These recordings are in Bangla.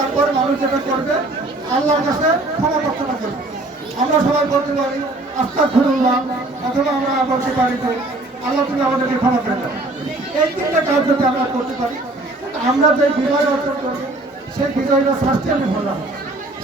তারপরে মানুষ যেটা করবে, আল্লাহর কাছে ক্ষমা প্রার্থনা করবে আমরা সবাই বলতে পারি আস্তা ঘুরলাম অথবা আমরা বলতে পারি যে, আল্লাহ তুমি আমাদেরকে ক্ষমা করে দাও। এই তিনটা কাজ যদি আমরা করতে পারি, আমরা যে বিজয় অর্জন করি সেই বিজয়টা সাস্টেনেবল হলাম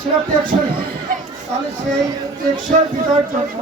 সেটা টেকসই। তাহলে সেই টেকসই বিজয়ের জন্য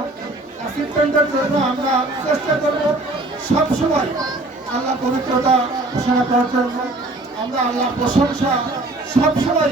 অ্যাচিভমেন্টের জন্য আমরা চেষ্টা করব সবসময় আল্লাহ পবিত্রতা ঘোষণা করার জন্য। আমরা আল্লাহ প্রশংসা সবসময়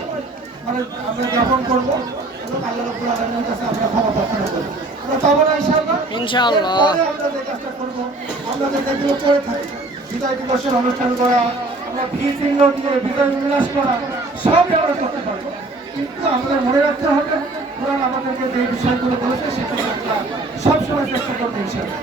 মানে আমরা জ্ঞাপন করব এবং আল্লাহ রব্বুল আলমীর কাছে আমরা ক্ষমা প্রার্থনা করব। আমরা পাবো না ইনশাআল্লাহ। ইনশাআল্লাহ। আমরা যে কাজটা করব আমরা যে যেগুলো করে থাকি বিদায় দিবসের অনুষ্ঠান করা আমরা ভি চিহ্ন দিয়ে বিদায় উল্লাস করা সবই আমরা করতে পারব। কিন্তু আমাদের মনে রাখতে হবে কোরআন আমাদেরকে যে বিষয়গুলো বলেছে সেগুলো আমরা সবসময় চেষ্টা করব ইনশাআল্লাহ।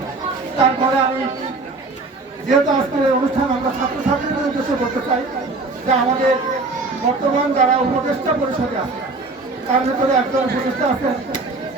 তারপরে আমি যেহেতু আজকের এই অনুষ্ঠান আমরা ছাত্রছাত্রীদের উদ্দেশ্যে বলতে চাই যে আমাদের বর্তমান যারা উপদেষ্টা পরিষদে আছে তার ভিতরে একজন উপদেষ্টা আছেন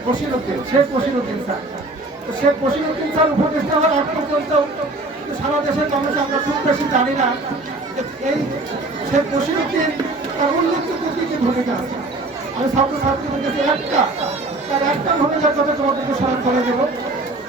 বসিরুদ্দিন শেখ বসিরুদ্দিন স্যার। তো শেখ বসিরুদ্দিন স্যার উপদেষ্টা হওয়ার আগ পর্যন্ত সারা দেশের মানুষ আমরা খুব বেশি জানি না। এই শেখ বসিরুদ্দিন তার উল্লেখযোগ্য কী কী ভূমিকা আছে? আমি ছাত্রছাত্রীদের কাছে একটা, তার একটা ভূমিকার কথা তোমাদেরকে স্মরণ করে দেবো,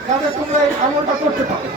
যাতে তোমরা এই আমলটা করতে পারো।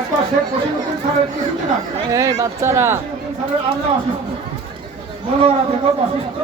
একবার শেখ বসিরুদ্দিন স্যারের কিছুদিন আগে এই বাচ্চারা। বসিরুদ্দিন স্যারের আমরা অসুস্থ। মনোয়ারা বেগম অসুস্থ।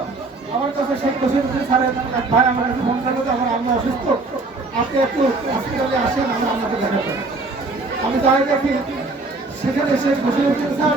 আমার কাছে শেখ বসিরুদ্দিন স্যারের এক ভাই আমার কাছে ফোন করল যে আমার আম্মা অসুস্থ। আপনি একটু হসপিটালে আসেন আমি আপনাকে দেখাতে। আমি যাই দেখি সেখানে শেখ বসিরুদ্দিন স্যার।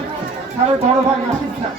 স্যারের বড় ভাই নাসির স্যার।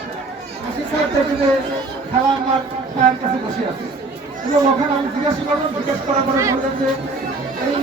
নাসির স্যার টেবিলে খেলা আমার পায়ের কাছে বসে আছে। এবং ওখানে আমি জিজ্ঞাসা করলাম জিজ্ঞেস করার পরে বললেন যে এই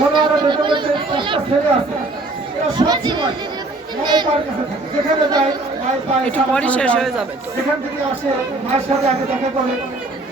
মনোয়ারা বেগমের যে ছেলে আছে এরা সব সময় মায়ের পায়ের কাছে থাকে। যেখানে যায় একটু পরই শেষ হয়ে যাবে যেখান থেকে আসে মায়ের সাথে আগে দেখা করে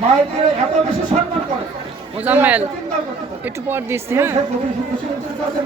মায়েরকে এত বেশি সম্মান করে মোজাম্মেল। পারে। একটু পর দিচ্ছি হ্যাঁ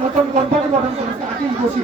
নতুন কোম্পানি গঠন করেছে আকিস বসি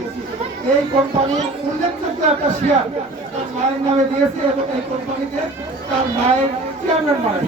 এই কোম্পানির উল্লেখযোগ্য একটা শেয়ার তার মায়ের নামে দিয়েছে এবং এই কোম্পানিতে তার মায়ের চেয়ারম্যান মায়ের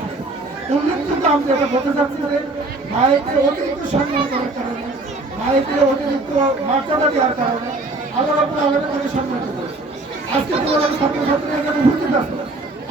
উল্লেখযোগ্য আমি যেটা বলতে চাচ্ছি যে মায়েরকে অতিরিক্ত সম্মান করার কারণে মায়েরকে অতিরিক্ত মর্যাদা দেওয়ার কারণে রাবুল আলমের তাকে সম্মানিত করেছে আজকে তোমাদের ছাত্রছাত্রীরা এখানে উপস্থিত আছে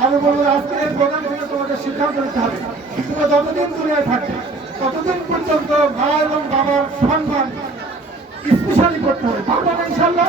আমি বলব আজকে এই প্রোগ্রাম থেকে তোমাদের সিদ্ধান্ত নিতে হবে তোমরা যতদিন দুনিয়ায় থাকবে ততদিন পর্যন্ত মা এবং বাবার সম্মান স্পেশালি করতে হবে পারব না ইনশাল্লাহ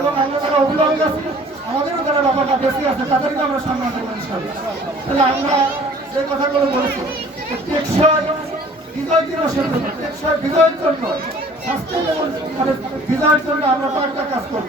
এবং আমরা যারা অভিভাবক আছি আমাদেরও যারা বাবাটা বেশি আছে তাদেরকে আমরা সম্মান দেবো ইনশাল্লাহ তাহলে আমরা যে কথাগুলো বলেছি টেকসই বিজয় দিবসের জন্য টেকসই বিজয়ের জন্য সাস্টেনেবল মানে বিজয়ের জন্য আমরা কয়েকটা কাজ করব।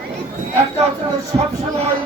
একটা হচ্ছে সবসময়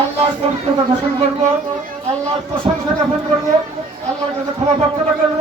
আল্লাহর পবিত্রতা ঘোষণ করব, আল্লাহর প্রশংসা জ্ঞাপন করব, আল্লাহর কাছে ক্ষমা প্রার্থনা করব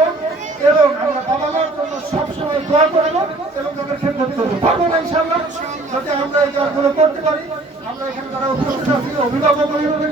এবং আমরা বাবা মার জন্য সবসময় দোয়া করব এবং তাদের খেদমত করব। পারব না ইনশাল্লাহ যাতে আমরা এই কাজগুলো করতে পারি। আমরা এখানে যারা অভিভাবক আছি, অভিভাবক অভিভাবক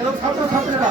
এবং ছাত্রছাত্রীরা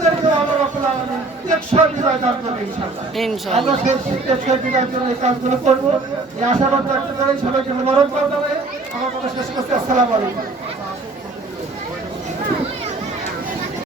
তোমাদেরকে আল্লাহ রাব্বুল আলামিন টেকসই বিজয় দান করবে ইনশাআল্লাহ। আমরা সেই টেকসই বিজয়ের জন্য এই কাজগুলো করব। এই আশাবাদ ব্যক্ত করে সবাইকে মোবারকবাদ জানাই আমার কথা শেষ করছি। আসসালামু আলাইকুম।